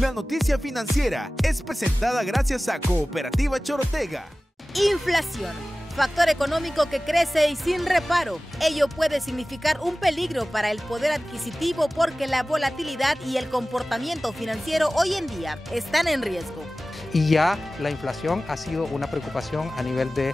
La noticia financiera es presentada gracias a Cooperativa Chorotega. Inflación. Factor económico que crece y sin reparo. Ello puede significar un peligro para el poder adquisitivo porque la volatilidad y el comportamiento financiero hoy en día están en riesgo y ya la inflación ha sido una preocupación a nivel de,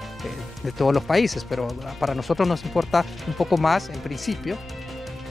de, todos los países, pero para nosotros nos importa un poco más en principio,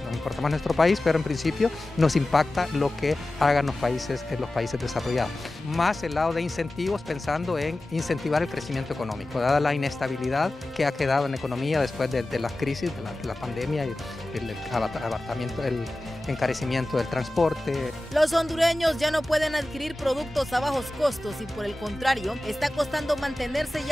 nos importa más nuestro país, pero en principio nos impacta lo que hagan los países en los países desarrollados. Más el lado de incentivos pensando en incentivar el crecimiento económico, dada la inestabilidad que ha quedado en la economía después de, de las crisis, de la, de la, pandemia y el abatamiento, el, encarecimiento del transporte. Los hondureños ya no pueden adquirir productos a bajos costos y por el contrario, está costando mantenerse y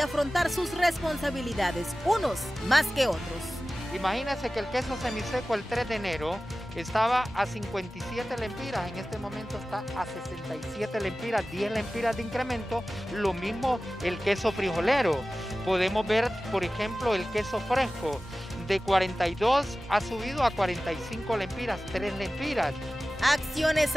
afrontar sus responsabilidades, unos más que otros. Imagínense que el queso semiseco el 3 de enero estaba a 57 lempiras, en este momento está a 67 lempiras, 10 lempiras de incremento, lo mismo el queso frijolero. Podemos ver, por ejemplo, el queso fresco, de 42 ha subido a 45 lempiras, 3 lempiras. Acciones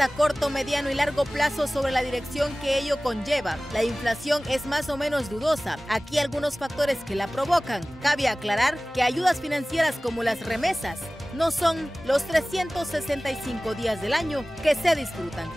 a corto, mediano y largo plazo sobre la dirección que ello conlleva. La inflación es más o menos dudosa. Aquí algunos factores que la provocan. Cabe aclarar que ayudas financieras como las remesas no son los 365 días del año que se disfrutan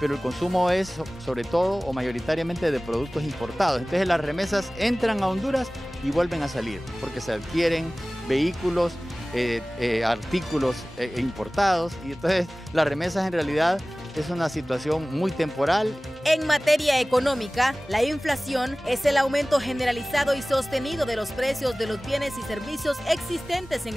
pero el consumo es sobre todo o mayoritariamente de productos importados. Entonces las remesas entran a Honduras y vuelven a salir, porque se adquieren vehículos, eh, eh, artículos eh, importados, y entonces las remesas en realidad es una situación muy temporal. En materia económica, la inflación es el aumento generalizado y sostenido de los precios de los bienes y servicios existentes en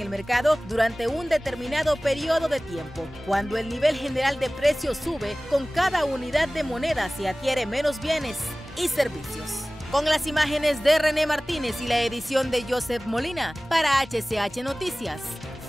el mercado durante un determinado periodo de tiempo. Cuando el nivel general de precios sube, con cada unidad de moneda se adquiere menos bienes y servicios. Con las imágenes de René Martínez y la edición de Joseph Molina, para HCH Noticias,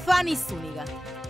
Fanny Zúñiga.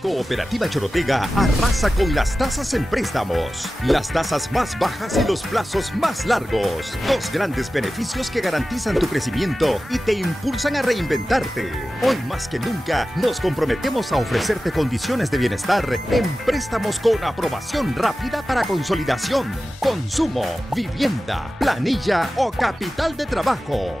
Cooperativa Chorotega arrasa con las tasas en préstamos. Las tasas más bajas y los plazos más largos. Dos grandes beneficios que garantizan tu crecimiento y te impulsan a reinventarte. Hoy más que nunca nos comprometemos a ofrecerte condiciones de bienestar en préstamos con aprobación rápida para consolidación, consumo, vivienda, planilla o capital de trabajo.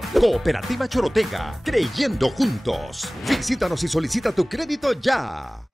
Cooperativa Chorotega, creyendo juntos. Visítanos y solicita tu crédito ya.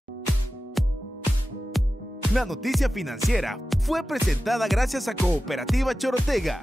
La noticia financiera fue presentada gracias a Cooperativa Chorotega